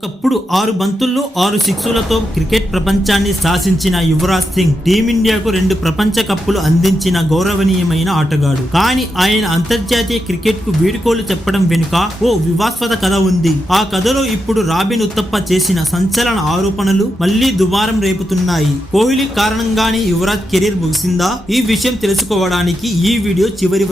ఒకప్పుడు ఆరు బంతుల్లో ఆరు సిక్సులతో క్రికెట్ ప్రపంచాన్ని శాసించిన యువరాజ్ సింగ్ టీమిండియాకు రెండు ప్రపంచ కప్పులు అందించిన గౌరవనీయమైన ఆటగాడు. కానీ ఆయన అంతర్జాతీయ క్రికెట్కు వీడుకోలు చెప్పడం వెనుక ఓ వివాస్పద కథ ఉంది. ఆ కథలో ఇప్పుడు రాబిన్ ఉత్తప్ప చేసిన సంచలన ఆరోపణలు మళ్ళీ దుబారం రేపుతున్నాయి. కోహ్లీ కారణంగానే యువరాజ్ కెరీర్ ముగిసిందా? ఈ విషయం తెలుసుకోవడానికి ఈ వీడియో చివరి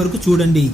వరకు చూడండి.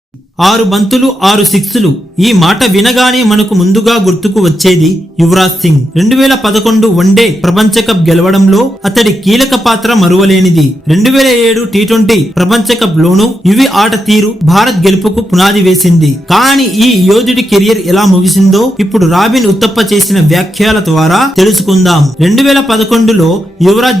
ఆరు బంతులు ఆరు సిక్స్లు. ఈ మాట వినగానే మనకు ముందుగా గుర్తుకు వచ్చేది యువరాజ్ సింగ్. రెండు వేల పదకొండు వన్డే ప్రపంచ కప్ గెలవడంలో అతడి కీలక పాత్ర మరువలేనిది. రెండు వేల ఏడు టీ ట్వంటీ ప్రపంచ కప్ లోను యువి ఆట తీరు భారత్ గెలుపుకు పునాది వేసింది. కానీ ఈ యోధుడి కెరియర్ ఎలా ముగిసిందో ఇప్పుడు రాబిన్ ఉత్తప్ప చేసిన వ్యాఖ్యల ద్వారా తెలుసుకుందాం. రెండు వేల పదకొండులో యువరాజ్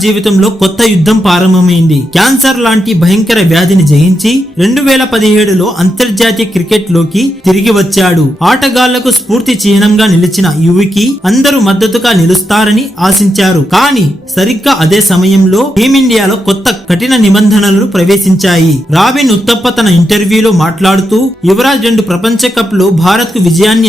జీవితంలో కొత్త యుద్ధం ప్రారంభమైంది. క్యాన్సర్ లాంటి భయంకర వ్యాధిని జయించి రెండు వేల పదిహేడులో అంతర్జాతీయ క్రికెట్లోకి తిరిగి ఇచ్చాడు ఆటగాళ్ళకు స్ఫూర్తి చిహ్నంగా నిలిచిన యువికి అందరూ మద్దతుగా నిలుస్తారని ఆశించారు. కానీ సరిగ్గా అదే సమయంలో టీమిండియాలో కొత్త కఠిన నిబంధనలు ప్రవేశించాయి. రాబిన్ ఉత్తప్ప తన ఇంటర్వ్యూలో మాట్లాడుతూ యువరాజ్ రెండు ప్రపంచ కప్లో భారత్కు విజయాన్ని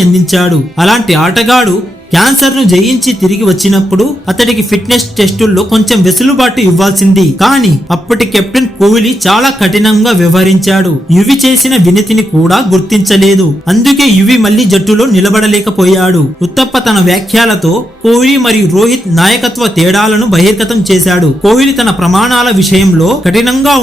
అందించాడు. అలాంటి ఆటగాడు క్యాన్సర్ను జయించి తిరిగి వచ్చినప్పుడు అతడికి ఫిట్నెస్ టెస్టుల్లో కొంచెం వెసులుబాటు ఇవ్వాల్సింది. కానీ అప్పటి కెప్టెన్ కోహ్లీ చాలా కఠినంగా వ్యవహరించాడు. యువి చేసిన వినతిని కూడా గుర్తించలేదు. అందుకే యువి మళ్ళీ జట్టులో నిలబడలేకపోయాడు. ఉత్తప్ప తన వ్యాఖ్యలతో కోహ్లీ మరియు రోహిత్ నాయకత్వ తేడాలను బహిర్గతం చేశాడు. కోహ్లీ తన ప్రమాణాల విషయంలో కఠినంగా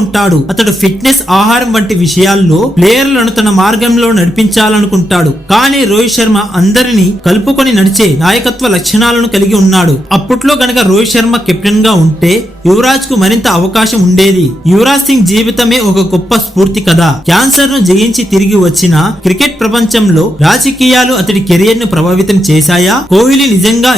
ఉంటాడు. అతడు ఫిట్నెస్ ఆహారం వంటి విషయాల్లో ప్లేయర్లను తన మార్గంలో నడిపించాలనుకుంటాడు. కానీ రోహిత్ శర్మ అందరినీ కలుపుకొని నడిచే నాయకత్వ లక్షణాలను కలిగి ఉన్నాడు. అప్పట్లో గనక రోహిత్ శర్మ కెప్టెన్గా ఉంటే యువరాజ్కు మరింత అవకాశం ఉండేది. యువరాజ్ సింగ్ జీవితమే ఒక గొప్ప స్ఫూర్తి కథ. క్యాన్సర్ను జయించి తిరిగి వచ్చిన క్రికెట్ ప్రపంచంలో రాజకీయాలు అతడి కెరియర్ను ప్రభావితం చేశాయా? కోహ్లీ నిజంగా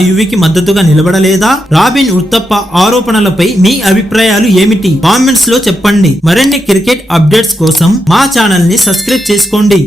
యువికి మద్దతుగా నిలబడలేదా? రాబిన్ ఉత్తప్ప ఆరోపణలపై మీ అభిప్రాయాలు ఏమిటి? కామెంట్స్లో చెప్పండి. మరిన్ని క్రికెట్ అప్డేట్స్ కోసం మా ఛానల్ని సబ్స్క్రైబ్ చేసుకోండి.